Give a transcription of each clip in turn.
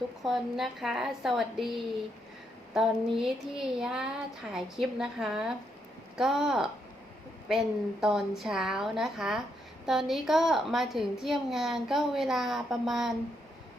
ทุกคนนะคะ สวัสดี ตอนนี้ที่ย่าถ่ายคลิปนะคะ ก็เป็นตอนเช้านะคะ ตอนนี้ก็มาถึงที่ทำงานก็เวลาประมาณ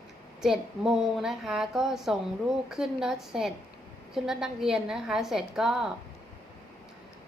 7โมงนะคะ ก็ส่งลูกขึ้นรถเสร็จ ขึ้นรถนักเรียนนะคะ เสร็จก็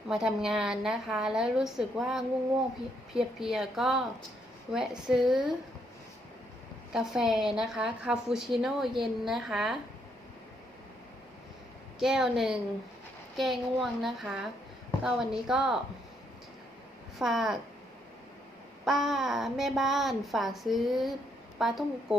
มาทำงานนะคะ แล้วรู้สึกว่าง่วงๆเพียๆก็แวะซื้อ กาแฟนะคะคาปูชิโน่เย็นนะคะ แก้วหนึ่งแก้ง่วงนะคะ ก็วันนี้ก็ฝากป้าแม่บ้านฝากซื้อปลาท่องโก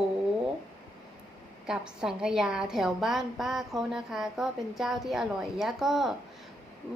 กับสังขยาแถวบ้านป้าเขานะคะ ก็เป็นเจ้าที่อร่อยยะก็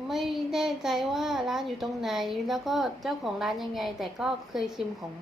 ไม่แน่ใจว่าร้านอยู่ตรงไหน แล้วก็เจ้าของร้านยังไง แต่ก็เคยชิมของ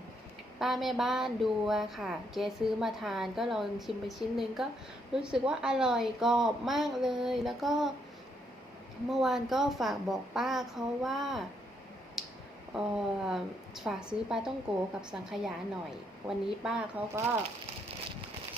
ป้าแม่บ้านดูอะค่ะ แกซื้อมาทานก็ลองชิมไปชิ้นหนึ่งก็รู้สึกว่าอร่อยกรอบมากเลย แล้วก็เมื่อวานก็ฝากบอกป้าเขาว่าฝากซื้อปลาต้องโกกับสังขยาหน่อย วันนี้ป้าเขาก็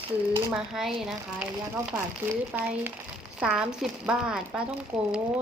ซื้อมาให้นะคะยาก็ฝากซื้อไป 30 บาทปลาต้องโก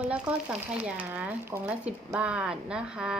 แล้วก็สังขยากล่องละ 10 บาทนะคะ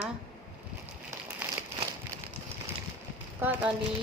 ก็ตอนนี้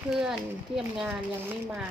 เพื่อนๆที่ทำงานยังไม่มา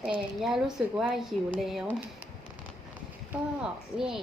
แต่ย่ารู้สึกว่าหิวแล้ว ก็นี่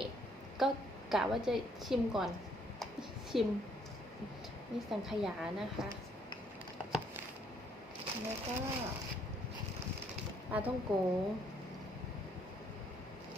ก็กะว่าจะชิมก่อน ชิม นี่สังขยานะคะ แล้วก็ปลาท่องโก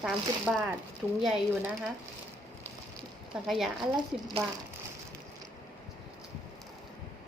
สามสิบบาทถุงใหญ่อยู่นะคะ สังขยาอันละสิบบาท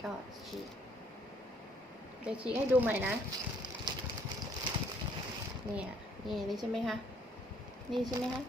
ก็ฉีกเดี๋ยวฉีกให้ดูใหม่นะ เนี่ยนี่นี่ใช่ไหมคะ นี่ใช่ไหมคะ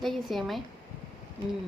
ได้ยินเสียงไหม อืม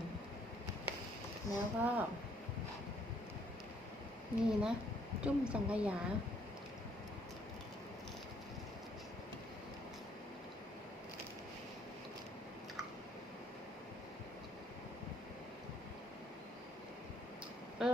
แล้วก็ นี่นะ จุ่มสังขยา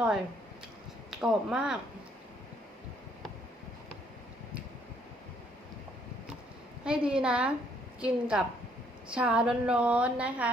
ร่อย กรอบมาก ให้ดีนะ กินกับชาร้อนๆนะคะ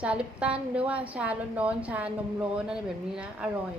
ชาลิปตันหรือว่าชาร้อนๆชานมร้อนอะไรแบบนี้นะ อร่อย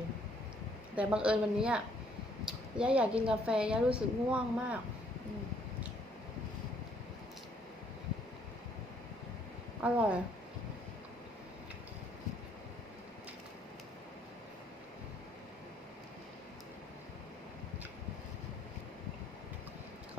แต่บังเอิญวันนี้อะย่าอยากกินกาแฟย่ารู้สึกง่วงมากอร่อย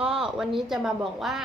ก็วันนี้จะมาบอกว่า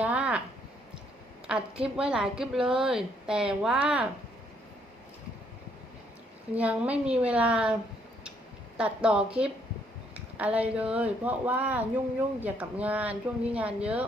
ย่า อัดคลิปไว้หลายคลิปเลย แต่ว่า ยังไม่มีเวลาตัดต่อคลิปอะไรเลย เพราะว่ายุ่งยุ่งเกี่ยวกับงานช่วงนี้งานเยอะ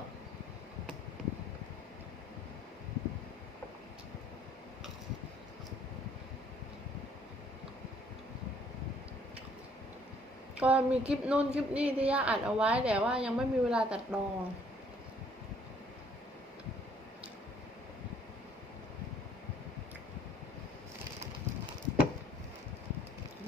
ก็มีคลิปนู่นคลิปนี่ที่ย่าอัดเอาไว้แต่ว่ายังไม่มีเวลาตัดต่อ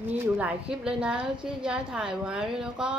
มีอยู่หลายคลิปเลยนะที่ย่าถ่ายไว้แล้วก็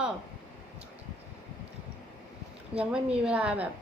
ยังไม่มีเวลาแบบ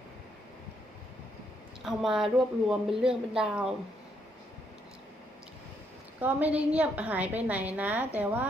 เอามารวบรวมเป็นเรื่องเป็นราว ก็ไม่ได้เงียบหายไปไหนนะ แต่ว่า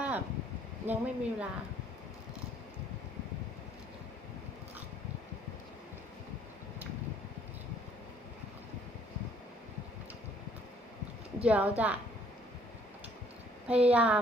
ยังไม่มีเวลา เดี๋ยวจะ พยายาม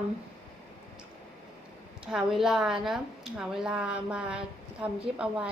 หาเวลานะ หาเวลามาทำคลิปเอาไว้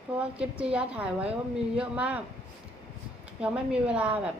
เพราะว่าคลิปที่ย่าถ่ายไว้ว่ามีเยอะมาก ยังไม่มีเวลาแบบ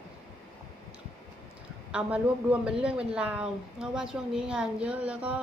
เอามารวบรวมเป็นเรื่องเป็นราว เพราะว่าช่วงนี้งานเยอะแล้วก็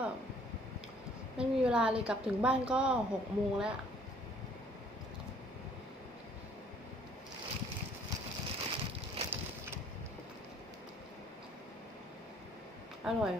ไม่มีเวลาเลยกลับถึงบ้านก็หกโมงแล้ว อร่อย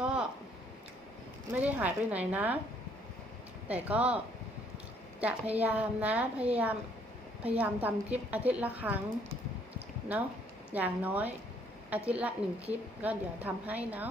ก็ไม่ได้หายไปไหนนะ แต่ก็จะพยายามนะ พยายามพพยายามทำคลิปอาทิตย์ละครั้ง เนาะอย่างน้อย อาทิตย์ละหนึ่งคลิปก็เดี๋ยวทำให้เนาะ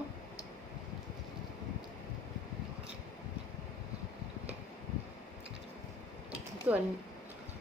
ส่วน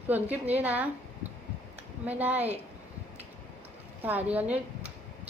ส่วนคลิปนี้นะ ไม่ได้ถ่ายเดือนนี้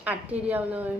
อัดทีเดียวเลย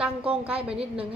ตั้งกล้องใกล้ไปนิดนึง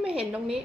ไม่เห็นตรงนี้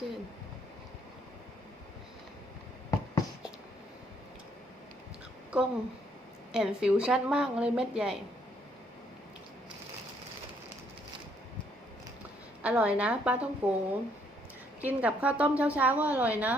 ชื่นกล้อง แอนฟิวชัดมากเลยเม็ดใหญ่ อร่อยนะปลาท่องโกกินกับข้าวต้มเช้าๆก็อร่อยนะ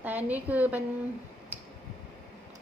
แต่อันนี้คือเป็น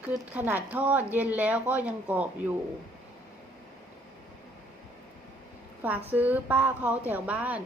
คือขนาดทอดเย็นแล้วก็ยังกรอบอยู่ ฝากซื้อป้าเขาแถวบ้าน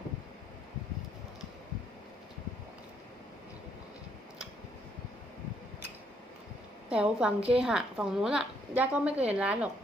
แถวฝั่งเคหะฝั่งนู้นอะย่าก็ไม่เคยเห็นร้านหรอก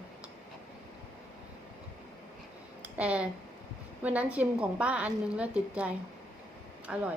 แต่วันนั้นชิมของป้าอันนึงแล้วติดใจ อร่อย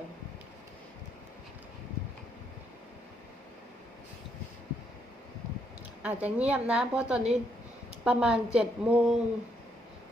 อาจจะเงียบนะ เพราะตอนนี้ประมาณเจ็ดโมง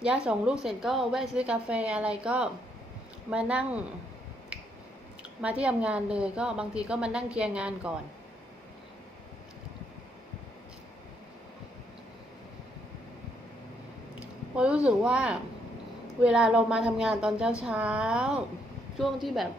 ย่าส่งลูกเสร็จก็แวะซื้อกาแฟอะไรก็มานั่ง มาที่ทำงานเลยก็บางทีก็มานั่งเคลียร์งานก่อน เพ ราะรู้สึกว่า เวลาเรามาทำงานตอนเช้าเช้าช่วงที่แบบ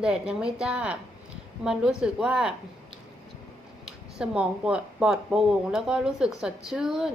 แดดยังไม่จ้า มันรู้สึกว่า สมองปลอดโปร่งแล้วก็รู้สึกสดชื่น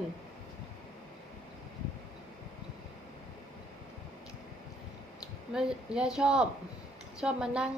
ไม่ย่าชอบ ชอบมานั่ง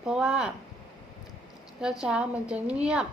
เพราะว่าเช้าเช้ามันจะเงียบ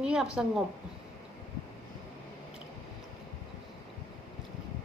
เงียบสงบ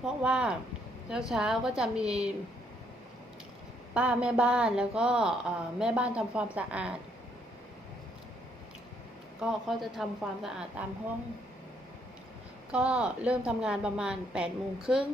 เพราะว่าเช้าเช้าๆก็จะมีป้าแม่บ้านแล้วก็แม่บ้านทำความสะอาด ก็เขาจะทำความสะอาดตามห้อง ก็เริ่มทำงานประมาณแปดโมงครึ่ง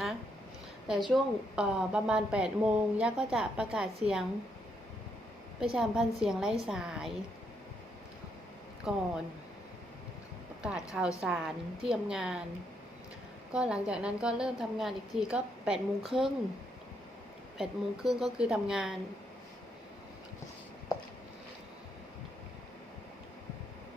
นะ แต่ช่วงประมาณแปดโมงย่าก็จะประกาศเสียงประชามพันธ์เสียงไร้สาย ก่อน ประกาศข่าวสารที่ทำงาน ก็หลังจากนั้นก็เริ่มทำงานอีกทีก็แปดโมงครึ่งแปดโมงครึ่งก็คือทำงาน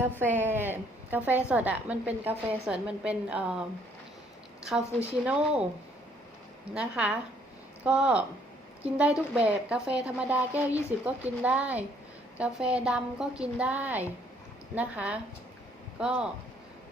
กาแฟกาแฟสดอะ่ะมันเป็นกาแฟสดมันเป็นเอ่อคาฟูชิโน่นะคะ ก็กินได้ทุกแบบกาแฟธรรมดาแก้ว 20 ก็กินได้ กาแฟดำก็กินได้นะคะ ก็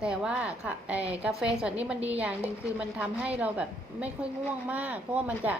แต่ว่าค่ะเอ่อกาแฟสดนี่มันดีอย่างหนึ่งคือมันทำให้เราแบบไม่ค่อยง่วงมาก เพราะว่ามันจะ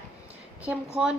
เข้มข้น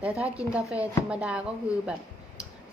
แต่ถ้ากินกาแฟธรรมดาก็คือแบบ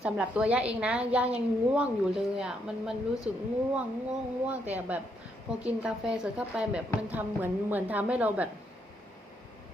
สำหรับตัวย่าเองนะย่ายังง่วงอยู่เลยอะ่ะมันมันรู้สึกง่วงง่วงง่วงแต่แบบพอกินกาแฟสดเข้าไปแบบมันทำเหมือนเหมือนทำให้เราแบบ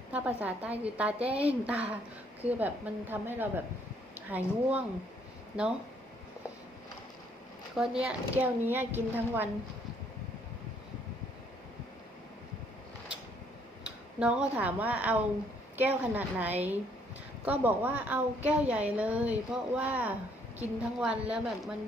ถ้าภาษาใต้คือตาแจ้งตา คือแบบมันทำให้เราแบบหายง่วง เนาะ ก็เนี้ยแก้วนี้กินทั้งวัน น้องก็ถามว่าเอาแก้วขนาดไหน ก็บอกว่าเอาแก้วใหญ่เลย เพราะว่ากินทั้งวันแล้วแบบมัน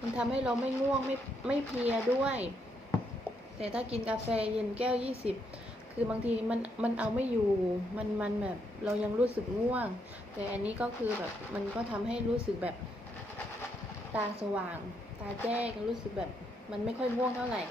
มันทำให้เราไม่ง่วงไม่ไม่เพลียด้วย แต่ถ้ากินกาแฟเย็นแก้วยี่สิบคือบางทีมันมันเอาไม่อยู่ มันมันแบบเรายังรู้สึกง่วง แต่อันนี้ก็คือแบบมันก็ทำให้รู้สึกแบบตาสว่าง ตาแจ้งรู้สึกแบบมันไม่ค่อยง่วงเท่าไหร่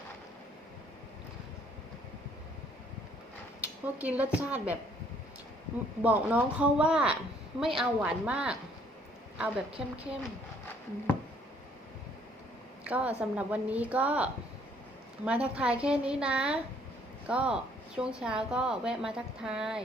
เพราะกินรสชาติแบบบอกน้องเขาว่าไม่เอาหวานมาก เอาแบบเข้มๆอืมก็สำหรับวันนี้ก็มาทักทายแค่นี้นะ ก็ช่วงเช้าก็แวะมาทักทาย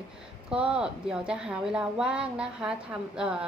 ก็ก็เดี๋ยวจะหาเวลาว่างนะคะทำเอ่อ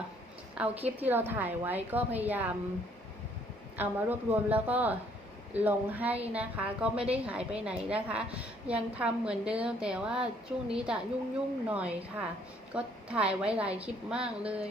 เอาคลิปที่เราถ่ายไว้ก็พยายาม เอามารวบรวมแล้วก็ลงให้นะคะ ก็ไม่ได้หายไปไหนนะคะ ยังทำเหมือนเดิมแต่ว่าช่วงนี้จะยุ่งยุ่งๆหน่อยค่ะ ก็ถ่ายไว้หลายคลิปมากเลย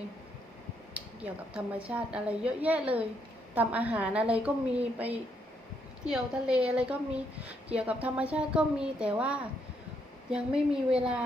เกี่ยวกับธรรมชาติอะไรเยอะแยะเลยทำอาหารอะไรก็มีไปเที่ยวทะเลอะไรก็มีเกี่ยวกับธรรมชาติก็มีแต่ว่ายังไม่มีเวลา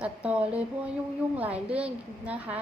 ตัดต่อเลยเพราะว่ายุ่งยุ่งๆหลายเรื่องนะคะ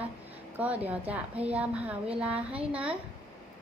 ก็เดี๋ยวจะพยายามหาเวลาให้นะ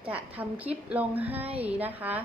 จะทำคลิปลงให้นะคะ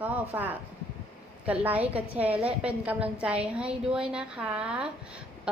ก็ฝากกดไลค์ กดแชร์ และเป็นกำลังใจให้ด้วยนะคะเ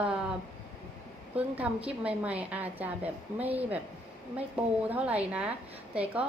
เพิ่งทำคลิปใหม่ ๆ อาจจะแบบไม่แบบไม่โปรเท่าไหร่นะ แต่ก็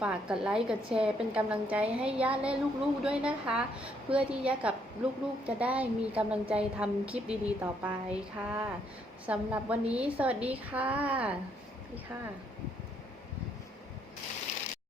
ฝากกดไลค์กดแชร์เป็นกำลังใจให้ย่าและลูกๆด้วยนะคะ เพื่อที่ย่ากับลูกๆจะได้มีกำลังใจทำคลิปดีๆต่อไปค่ะสำหรับวันนี้สวัสดีค่ะสวัสดีค่ะ